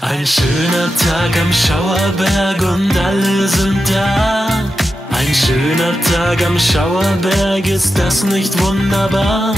Ein schöner Tag am Schauerberg und alle sind da. Ein schöner Tag am Schauerberg, ist das nicht wunderbar?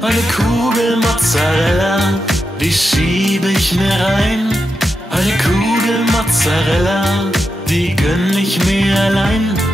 Eine Kugel Mozzarella, die schieb ich mir rein. Eine Kugel Mozzarella, die gönn ich mir allein.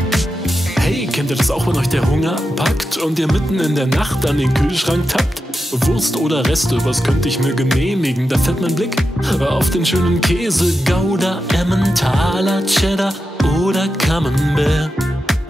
Kennt ihr das auch, wenn euch der Hunger packt und ihr mitten in der Nacht an den Kühlschrank tappt? Wurst oder Reste, was könnte ich mir genehmigen? Da fällt mein Blick auf den schönen Käse, Gouda, Emmentaler, Cheddar oder Camembert.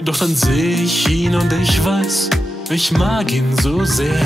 Doch dann sehe ich ihn und ich weiß, ich mag ihn so sehr.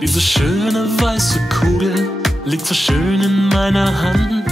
Diese schöne weiße Kugel liegt so schön in meiner Hand.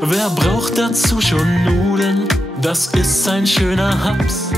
Wer braucht dazu schon Nudeln? Das ist ein schöner Haps.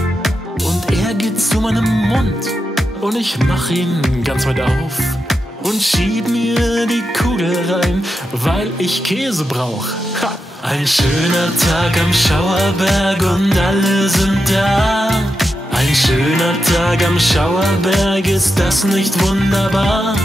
Er geht zu meinem Mund und ich mach ihn ganz weit auf und schieb mir die Kugel rein, weil ich Käse brauch. Ha! Ein schöner Tag am Schauerberg und alle sind da. Ein schöner Tag am Schauerberg, ist das nicht wunderbar?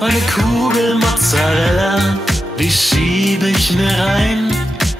Eine Kugel Mozzarella, die schieb ich mir rein.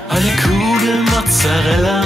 Eine Kugel Mozzarella,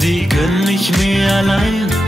die gönn ich mir allein.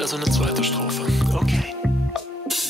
Wollt also eine zweite Strophe. Okay.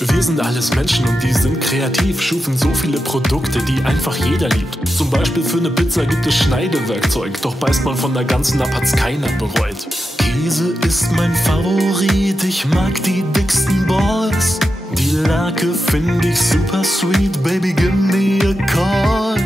Wir sind alles Menschen und die sind kreativ, schufen so viele Produkte, die einfach jeder liebt. Zum Beispiel für eine Pizza gibt es Schneidewerkzeug, doch beißt man von der ganzen ab, hat's keiner bereut. Käse ist mein Favorit, ich mag die dicksten Balls. Die Lake find ich super sweet, baby, give me a call.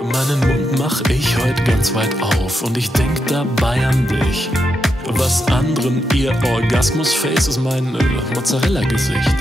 Meinen Mund mach ich heute ganz weit auf und ich denk dabei an dich. Was anderen ihr Orgasmusface ist mein äh, Mozzarella-Gesicht.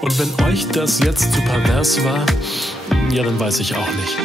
Und wenn euch das jetzt zu pervers war, ja, dann weiß ich auch nicht.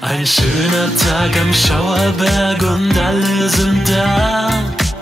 Ein schöner Tag am Schauerberg und alle sind da.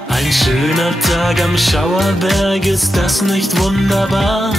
Ein schöner Tag am Schauerberg, ist das nicht wunderbar?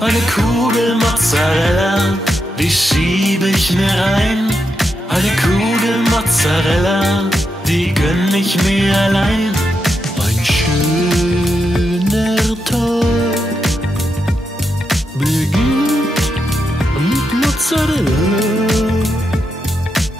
Eine Kugel Mozzarella, die schieb ich mir rein. Eine Kugel Mozzarella, die gönn ich mir allein.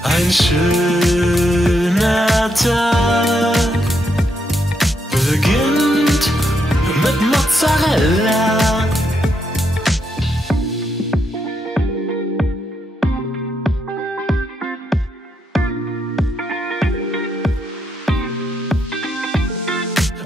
Ein schöner Tag beginnt mit Mozzarella.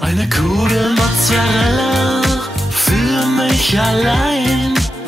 Eine Kugel Mozzarella für mich allein.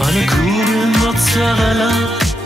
Eine Kugel Mozzarella,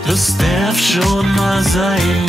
das darf schon mal sein.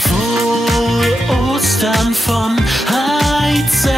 Frohe Ostern von HIZ.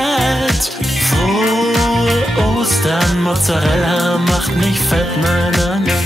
Frohe Ostern, Mozzarella macht nicht fett, nein, nein, nein.